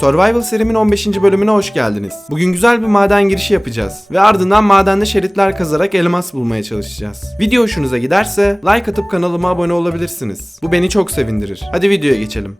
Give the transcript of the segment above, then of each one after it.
Survival serimin 15. bölümüne hoş geldiniz. Bugün güzel bir maden girişi yapacağız ve ardından madende şeritler kazarak elmas bulmaya çalışacağız. Video hoşunuza giderse like atıp kanalıma abone olabilirsiniz. Bu beni çok sevindirir. Hadi videoya geçelim.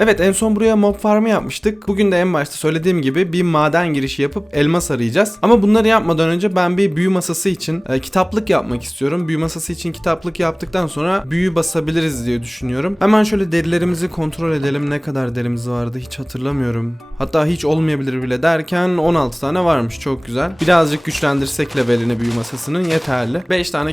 Evet en son buraya mob farmı yapmıştık. Bugün de en başta söylediğim gibi bir maden girişi yapıp elmas arayacağız. Ama bunları yapmadan önce ben bir büyü masası için e, kitaplık yapmak istiyorum. Büyü masası için kitaplık yaptıktan sonra büyü basabiliriz diye düşünüyorum. Hemen şöyle derilerimizi kontrol edelim. Ne kadar derimiz vardı hiç hatırlamıyorum. Hatta hiç olmayabilir bile derken 16 tane varmış. Çok güzel. Birazcık güçlendirsek levelini büyü masasının yeterli. 5 tane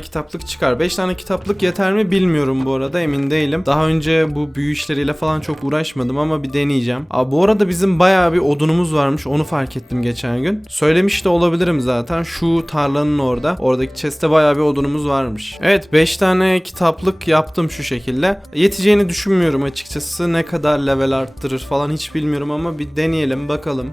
kitaplık çıkar. 5 tane kitaplık yeter mi bilmiyorum bu arada emin değilim. Daha önce bu büyü işleriyle falan çok uğraşmadım ama bir deneyeceğim. Aa, bu arada bizim bayağı bir odunumuz varmış. Onu fark ettim geçen gün. Söylemiş de olabilirim zaten. Şu tarlanın orada. Oradaki chest'te bayağı bir odunumuz varmış. Evet 5 tane kitaplık yaptım şu şekilde. Yeteceğini düşünmüyorum açıkçası. Ne kadar level arttırır falan hiç bilmiyorum ama bir deneyelim bakalım.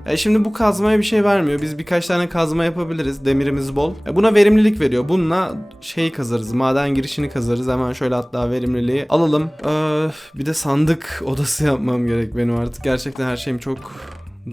E şimdi bu kazmaya bir şey vermiyor. Biz birkaç tane kazma yapabiliriz. Demirimiz bol. E buna verimlilik veriyor. Bununla şey kazarız. Maden girişini kazarız. Hemen şöyle hatta verimliliği alalım. Ee, bir de sandık odası yapmam gerek benim artık. Gerçekten her şeyim çok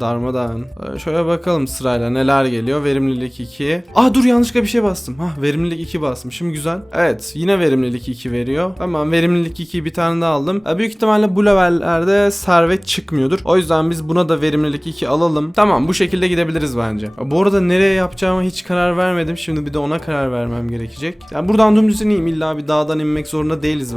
darmadağın. Ee, şöyle bakalım sırayla neler geliyor. Verimlilik 2. Ah dur yanlışlıkla bir şey bastım. Hah verimlilik 2 bastım. güzel. Evet yine verimlilik 2 veriyor. Tamam verimlilik 2 bir tane daha aldım. Ee, büyük ihtimalle bu levellerde servet çıkmıyordur. O yüzden biz buna da verimlilik 2 alalım. Tamam bu şekilde gidebiliriz bence. Bu arada nereye yapacağıma hiç karar vermedim. Şimdi bir de ona karar vermem gerekecek. Yani buradan dümdüz ineyim. İlla bir dağdan inmek zorunda değiliz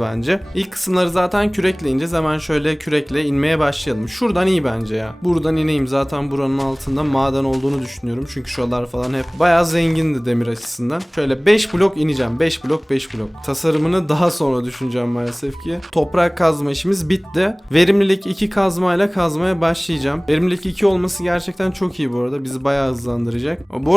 bence. İlk kısımları zaten kürekle ineceğiz. Hemen şöyle kürekle inmeye başlayalım. Şuradan iyi bence ya. Buradan ineyim zaten buranın altında maden olduğunu düşünüyorum. Çünkü şuralar falan hep bayağı zengindi demir açısından. Şöyle 5 blok ineceğim. 5 blok 5 blok. Tasarımını daha sonra düşüneceğim maalesef ki. Toprak kazma işimiz bitti. Verimlilik 2 kazmayla kazmaya başlayacağım. Verimlilik 2 olması gerçekten çok iyi bu arada. Bizi bayağı hızlandıracak. Bu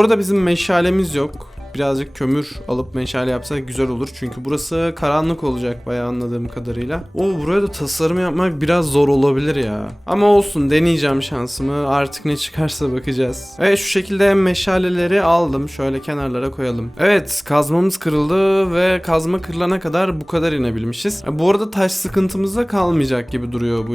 arada bizim meşalemiz yok birazcık kömür alıp meşale yapsak güzel olur. Çünkü burası karanlık olacak bayağı anladığım kadarıyla. O buraya da tasarım yapmak biraz zor olabilir ya. Ama olsun deneyeceğim şansımı. Artık ne çıkarsa bakacağız. Evet şu şekilde meşaleleri aldım. Şöyle kenarlara koyalım. Evet kazmamız kırıldı ve kazma kırılana kadar bu kadar inebilmişiz. Bu arada taş sıkıntımız da kalmayacak gibi duruyor bu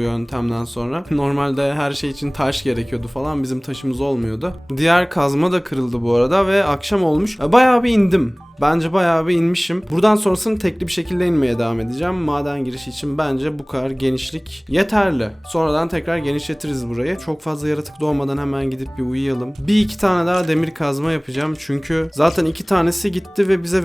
yöntemden sonra. Normalde her şey için taş gerekiyordu falan. Bizim taşımız olmuyordu. Diğer kazma da kırıldı bu arada ve akşam olmuş. Bayağı bayağı bir indim. Bence bayağı bir inmişim. Buradan sonrasını tekli bir şekilde inmeye devam edeceğim. Maden girişi için bence bu kadar genişlik yeterli. Sonradan tekrar genişletiriz burayı. Çok fazla yaratık doğmadan hemen gidip bir uyuyalım. Bir iki tane daha demir kazma yapacağım. Çünkü zaten iki tanesi gitti ve bize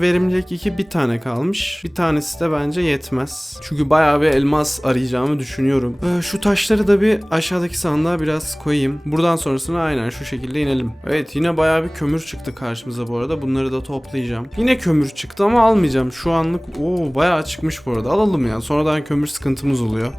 verimlilik iki bir tane kalmış. Bir tanesi de bence yetmez. Çünkü bayağı bir elmas arayacağımı düşünüyorum. Ee, şu taşları da bir aşağıdaki sandığa biraz koyayım. Buradan sonrasına aynen şu şekilde inelim. Evet yine bayağı bir kömür çıktı karşımıza bu arada. Bunları da toplayacağım. Yine kömür çıktı ama almayacağım. Şu anlık o bayağı çıkmış bu arada. Alalım ya. Sonradan kömür sıkıntımız oluyor.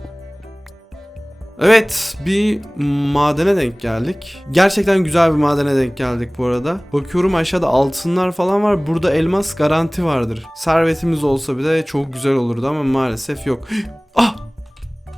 Evet bir madene denk geldik. Gerçekten güzel bir madene denk geldik bu arada. Bakıyorum aşağıda altınlar falan var. Burada elmas garanti vardır. Servetimiz olsa bile çok güzel olurdu ama maalesef yok. ah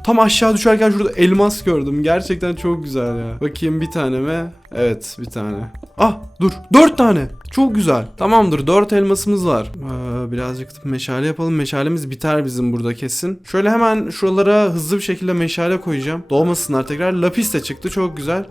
Tam aşağı düşerken şurada elmas gördüm. Gerçekten çok güzel ya. Bakayım bir tane mi? Evet bir tane. Ah dur. Dört tane. Çok güzel. Tamamdır dört elmasımız var. Ee, birazcık meşale yapalım. Meşalemiz biter bizim burada kesin. Şöyle hemen şuralara hızlı bir şekilde meşale koyacağım. Dolmasınlar tekrar. Lapis de çıktı. Çok güzel.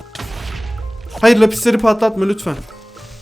Hayır lapisleri patlatma lütfen.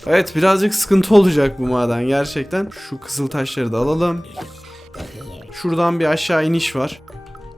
Evet birazcık sıkıntı olacak bu maden gerçekten. Şu kızıl taşları da alalım. Şuradan bir aşağı iniş var.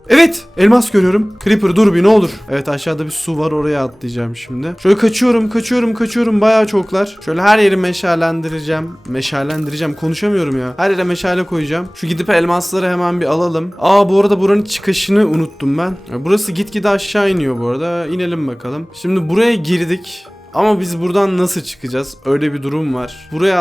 Evet elmas görüyorum. Creeper dur bir ne olur. Evet aşağıda bir su var oraya atlayacağım şimdi. Şöyle kaçıyorum kaçıyorum kaçıyorum bayağı çoklar. Şöyle her yeri meşalendireceğim. Meşalendireceğim konuşamıyorum ya. Her yere meşale koyacağım. Şu gidip elmasları hemen bir alalım. Aa bu arada buranın çıkışını unuttum ben. Burası gitgide aşağı iniyor bu arada. İnelim bakalım. Şimdi buraya girdik. Ama biz buradan nasıl çıkacağız? Öyle bir durum var. Buraya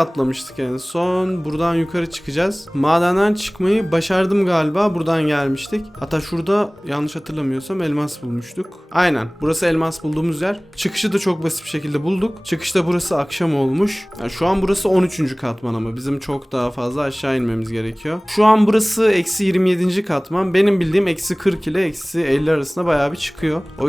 atlamıştık en son. Buradan yukarı çıkacağız. Madenden çıkmayı başardım galiba. Buradan gelmiştik. Hatta şurada yanlış hatırlamıyorsam elmas bulmuştuk. Aynen. Burası elmas bulduğumuz yer. Çıkışı da çok basit bir şekilde bulduk. Çıkışta burası akşam olmuş. Yani şu an burası 13. katman ama bizim çok daha fazla aşağı inmemiz gerekiyor. Şu an burası eksi 27. katman. Benim bildiğim eksi 40 ile eksi 50 arasında bayağı bir çıkıyor. O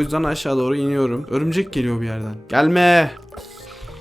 yüzden aşağı doğru iniyorum. Örümcek geliyor bir yerden. Gelme.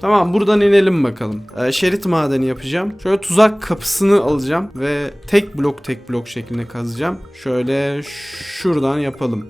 Tamam buradan inelim bakalım. Ee, şerit madeni yapacağım. Şöyle tuzak kapısını alacağım ve tek blok tek blok şeklinde kazacağım. Şöyle şuradan yapalım.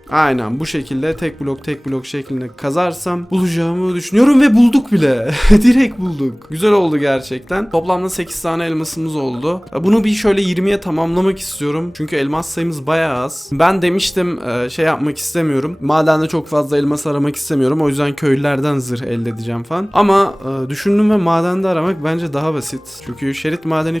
Aynen bu şekilde tek blok tek blok şeklinde kazarsam bulacağımı düşünüyorum ve bulduk bile. Direkt bulduk. Güzel oldu gerçekten. Toplamda 8 tane elmasımız oldu. Bunu bir şöyle 20'ye tamamlamak istiyorum. Çünkü elmas sayımız bayağı az. Ben demiştim e, şey yapmak istemiyorum. Madende çok fazla elmas aramak istemiyorum. O yüzden köylülerden zırh elde edeceğim falan. Ama e, düşündüm ve madende aramak bence daha basit. Çünkü şerit madeni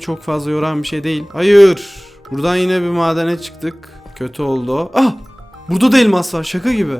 çok fazla yoran bir şey değil. Hayır. Buradan yine bir madene çıktık. Kötü oldu. Ah! Burada da elmas var şaka gibi.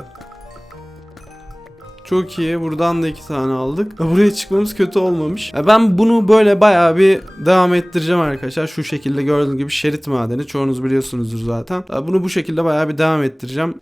Çok iyi. Buradan da iki tane aldık. Ya Buraya çıkmamız kötü olmamış. Ben bunu böyle bayağı bir devam ettireceğim arkadaşlar. Şu şekilde gördüğünüz gibi şerit madeni. Çoğunuz biliyorsunuzdur zaten. Bunu bu şekilde bayağı bir devam ettireceğim.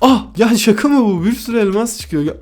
Ah! Ya şaka mı bu? Bir sürü elmas çıkıyor.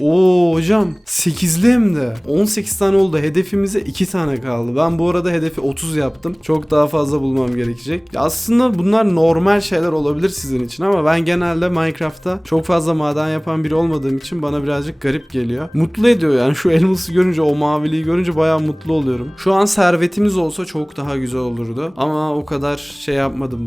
Oo hocam 8'li hem de. 18 tane oldu. Hedefimize 2 tane kaldı. Ben bu arada hedefi 30 yaptım. Çok daha fazla bulmam gerekecek. Ya aslında bunlar normal şeyler olabilir sizin için ama ben genelde Minecraft'ta çok fazla maden yapan biri olmadığım için bana birazcık garip geliyor. Mutlu ediyor yani şu elması görünce o maviliği görünce bayağı mutlu oluyorum. Şu an servetimiz olsa çok daha güzel olurdu. Ama o kadar şey yapmadım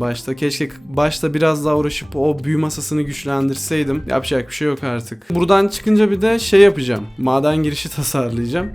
başta. Keşke başta biraz daha uğraşıp o büyü masasını güçlendirseydim. Yapacak bir şey yok artık. Buradan çıkınca bir de şey yapacağım. Maden girişi tasarlayacağım.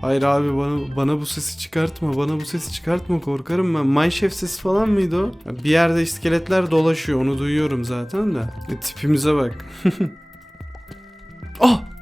Hayır abi bana bana bu sesi çıkartma. Bana bu sesi çıkartma korkarım ben. Mineshaft sesi falan mıydı o? Bir yerde iskeletler dolaşıyor. Onu duyuyorum zaten de. E, tipimize bak.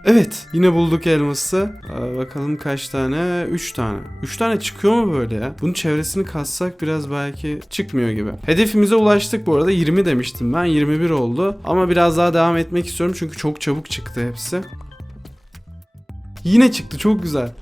Evet yine bulduk elması. Aa, bakalım kaç tane? 3 tane. 3 tane çıkıyor mu böyle ya? Bunun çevresini kassak biraz belki çıkmıyor gibi. Hedefimize ulaştık bu arada 20 demiştim ben 21 oldu. Ama biraz daha devam etmek istiyorum çünkü çok çabuk çıktı hepsi. Yine çıktı çok güzel.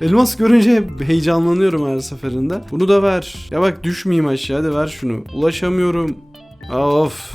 Elmas görünce heyecanlanıyorum her seferinde. Bunu da ver. Ya bak düşmeyeyim aşağı hadi ver şunu. Ulaşamıyorum. Of.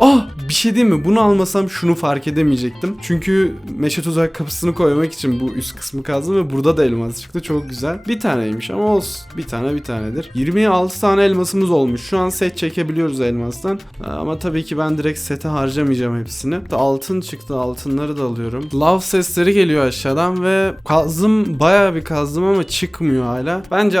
Ah şey değil mi? Bunu almasam şunu fark edemeyecektim. Çünkü meşe tuzak kapısını koymak için bu üst kısmı kazdım ve burada da elmas çıktı. Çok güzel. Bir taneymiş ama olsun. Bir tane bir tanedir. 26 tane elmasımız olmuş. Şu an set çekebiliyoruz elmastan. Ama tabii ki ben direkt sete harcamayacağım hepsini. Altın çıktı. Altınları da alıyorum. Lav sesleri geliyor aşağıdan ve kazdım bayağı bir kazdım ama çıkmıyor hala. Bence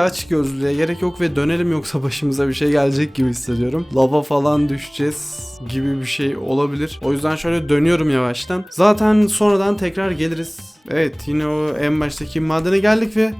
aç gözlüğe gerek yok ve dönelim yoksa başımıza bir şey gelecek gibi hissediyorum. Lava falan düşeceğiz gibi bir şey olabilir. O yüzden şöyle dönüyorum yavaştan. Zaten sonradan tekrar geliriz. Evet yine o en baştaki madene geldik ve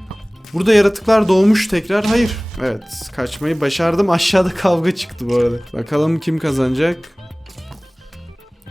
Burada yaratıklar doğmuş tekrar. Hayır. Evet kaçmayı başardım. Aşağıda kavga çıktı bu arada. Bakalım kim kazanacak.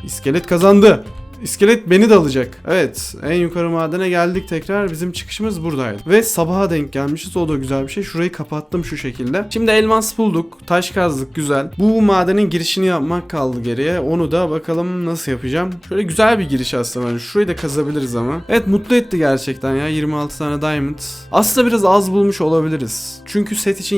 İskelet kazandı. İskelet beni de alacak. Evet en yukarı madene geldik tekrar. Bizim çıkışımız buradaydı. Ve sabaha denk gelmişiz. O da güzel bir şey. Şurayı kapattım şu şekilde. Şimdi elmas bulduk. Taş kazdık güzel. Bu madenin girişini yapmak kaldı geriye. Onu da bakalım nasıl yapacağım. Şöyle güzel bir giriş aslında. Yani şurayı da kazabiliriz ama. Evet mutlu etti gerçekten ya. 26 tane diamond. Aslında biraz az bulmuş olabiliriz. Çünkü set için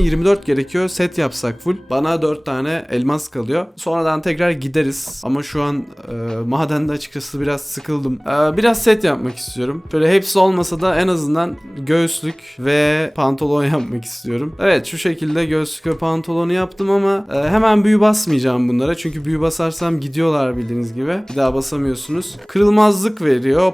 24 gerekiyor. Set yapsak full. Bana 4 tane elmas kalıyor. Sonradan tekrar gideriz. Ama şu an e, madende açıkçası biraz sıkıldım. Ee, biraz set yapmak istiyorum. Böyle hepsi olmasa da en azından göğüslük ve pantolon yapmak istiyorum. Evet şu şekilde göğüslük ve pantolonu yaptım ama e, hemen büyü basmayacağım bunlara. Çünkü büyü basarsam gidiyorlar bildiğiniz gibi. Bir daha basamıyorsunuz. Kırılmazlık veriyor,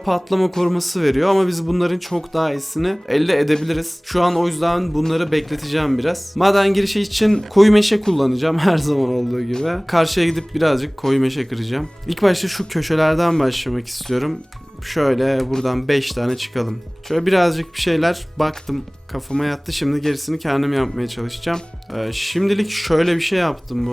patlama koruması veriyor ama biz bunların çok daha iyisini elde edebiliriz. Şu an o yüzden bunları bekleteceğim biraz. Maden girişi için koyu meşe kullanacağım her zaman olduğu gibi. Karşıya gidip birazcık koyu meşe kıracağım. İlk başta şu köşelerden başlamak istiyorum. Şöyle buradan 5 tane çıkalım. Şöyle birazcık bir şeyler baktım. Kafama yattı. Şimdi gerisini kendim yapmaya çalışacağım. Ee, şimdilik şöyle bir şey yaptım bu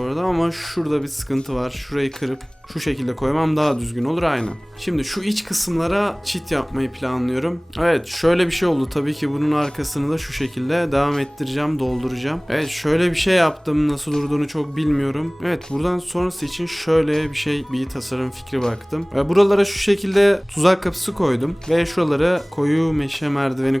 arada ama şurada bir sıkıntı var. Şurayı kırıp şu şekilde koymam daha düzgün olur aynen. Şimdi şu iç kısımlara çit yapmayı planlıyorum. Evet şöyle bir şey oldu. Tabii ki bunun arkasını da şu şekilde devam ettireceğim, dolduracağım. Evet şöyle bir şey yaptım. Nasıl durduğunu çok bilmiyorum. Evet buradan sonrası için şöyle bir şey, bir tasarım fikri baktım. Ve buralara şu şekilde tuzak kapısı koydum. Ve şuralara koyu meşe merdiveni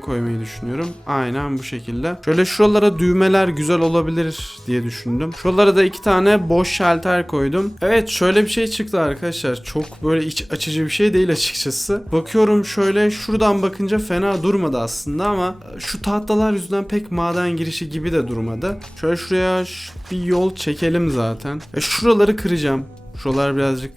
koymayı düşünüyorum. Aynen bu şekilde. Şöyle şuralara düğmeler güzel olabilir diye düşündüm. Şuralara da iki tane boş şalter koydum. Evet şöyle bir şey çıktı arkadaşlar. Çok böyle iç açıcı bir şey değil açıkçası. Bakıyorum şöyle şuradan bakınca fena durmadı aslında ama şu tahtalar yüzünden pek maden girişi gibi de durmadı. Şöyle şuraya bir yol çekelim zaten. E şuraları kıracağım. Şuralar birazcık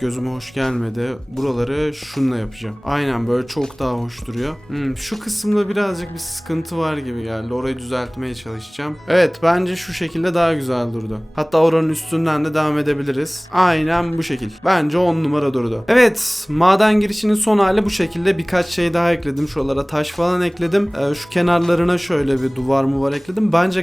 gözüme hoş gelmedi. Buraları şunla yapacağım. Aynen böyle çok daha hoş duruyor. Hmm, şu kısımda birazcık bir sıkıntı var gibi geldi. Orayı düzeltmeye çalışacağım. Evet bence şu şekilde daha güzel durdu. Hatta oranın üstünden de devam edebiliriz. Aynen bu şekil. Bence 10 numara durdu. Evet maden girişinin son hali bu şekilde. Birkaç şey daha ekledim. Şuralara taş falan ekledim. Ee, şu kenarlarına şöyle bir duvar mı var ekledim. Bence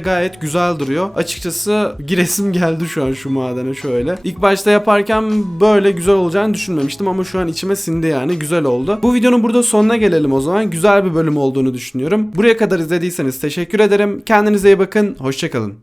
gayet güzel duruyor. Açıkçası giresim geldi şu an şu madene şöyle. İlk başta yaparken böyle güzel olacağını düşünmemiştim ama şu an içime sindi yani güzel oldu. Bu videonun burada sonuna gelelim o zaman. Güzel bir bölüm olduğunu düşünüyorum. Buraya kadar izlediyseniz teşekkür ederim. Kendinize iyi bakın. Hoşçakalın.